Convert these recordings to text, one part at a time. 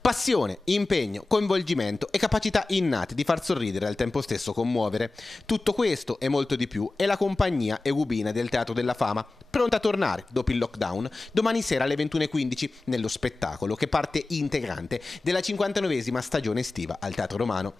Passione, impegno, coinvolgimento e capacità innate di far sorridere e al tempo stesso commuovere. Tutto questo e molto di più è la compagnia Eubina del Teatro della Fama, pronta a tornare dopo il lockdown domani sera alle 21.15 nello spettacolo che parte integrante della 59esima stagione estiva al Teatro Romano.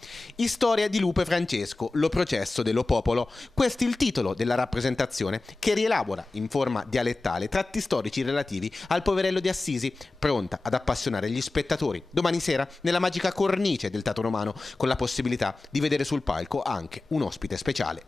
Storia di Lupe Francesco, lo processo dello popolo. Questo è il titolo della rappresentazione che rielabora in forma dialettale tratti storici relativi al poverello di Assisi, pronta ad appassionare gli spettatori domani sera nella magica cornice del Teatro Romano con la possibilità di vedere sul palco anche un ospite speciale.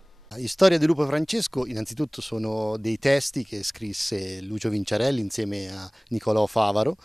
Storia di Lupo Francesco innanzitutto sono dei testi che scrisse Lucio Vinciarelli insieme a Nicolò Favaro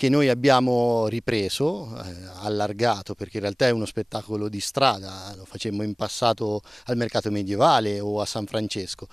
che noi abbiamo ripreso, eh, allargato perché in realtà è uno spettacolo di strada, lo facemmo in passato al mercato medievale o a San Francesco.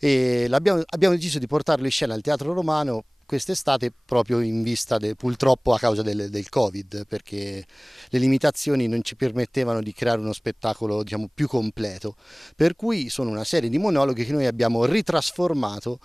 E abbiamo deciso di portarlo in scena al Teatro Romano quest'estate proprio in vista de, purtroppo a causa del, del, Covid perché le limitazioni non ci permettevano di creare uno spettacolo diciamo, più completo. Per cui sono una serie di monologhi che noi abbiamo ritrasformato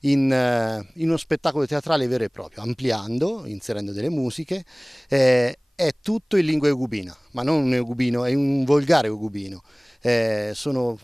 in, eh, in uno spettacolo teatrale vero e proprio ampliando, inserendo delle musiche. Eh, è tutto in lingua eugubina ma non un eugubino, è un volgare eugubino. Eh, sono,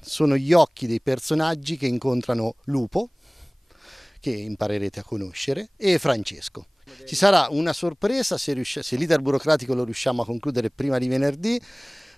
sono gli occhi dei personaggi che incontrano Lupo che imparerete a conoscere, e Francesco. Ci sarà una sorpresa se, se l'iter burocratico lo riusciamo a concludere prima di venerdì,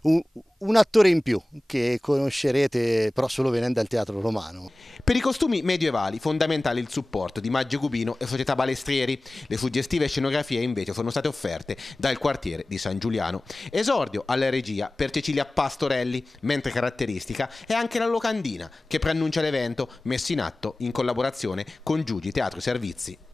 un, attore in più che conoscerete però solo venendo al Teatro Romano. Per i costumi medievali fondamentale il supporto di Maggio Gubino e Società Balestrieri. Le suggestive scenografie invece sono state offerte dal quartiere di San Giuliano. Esordio alla regia per Cecilia Pastorelli, mentre caratteristica è anche la locandina che preannuncia l'evento messo in atto in collaborazione con Giugi Teatro Servizi.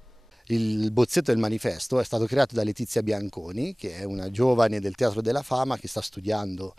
Il bozzetto del manifesto è stato creato da Letizia Bianconi, che è una giovane del Teatro della Fama che sta studiando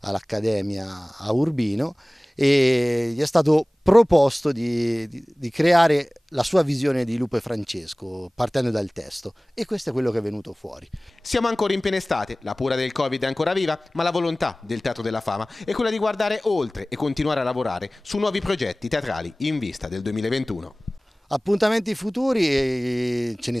all'Accademia a Urbino e gli è stato proposto di, di, di, creare la sua visione di Lupo e Francesco partendo dal testo e questo è quello che è venuto fuori. Siamo ancora in piena estate, la pura del Covid è ancora viva, ma la volontà del Teatro della Fama è quella di guardare oltre e continuare a lavorare su nuovi progetti teatrali in vista del 2021. Appuntamenti futuri eh, ce ne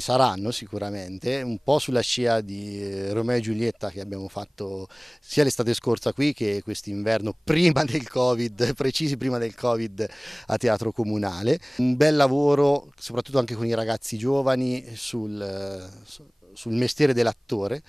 saranno sicuramente, un po' sulla scia di eh, Romeo e Giulietta che abbiamo fatto sia l'estate scorsa qui che quest'inverno prima del Covid, precisi prima del Covid a Teatro Comunale. Un bel lavoro soprattutto anche con i ragazzi giovani sul, eh, sul mestiere dell'attore,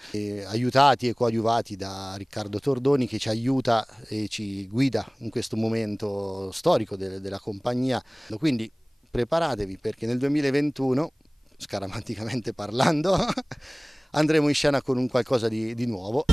aiutati e coadiuvati da Riccardo Tordoni che ci aiuta e ci guida in questo momento storico de della compagnia. Quindi preparatevi perché nel 2021, scaramanticamente parlando, andremo in scena con un qualcosa di, di nuovo.